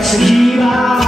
jak se dívá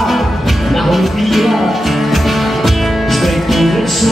na holubíla, s